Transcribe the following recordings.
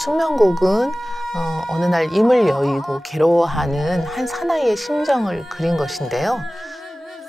숙명곡은 어, 어느 날 임을 여의고 괴로워하는 한 사나이의 심정을 그린 것인데요.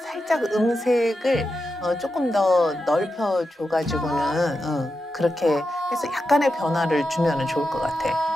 살짝 음색을 어, 조금 더 넓혀 줘가지고는 어, 그렇게 해서 약간의 변화를 주면 좋을 것 같아.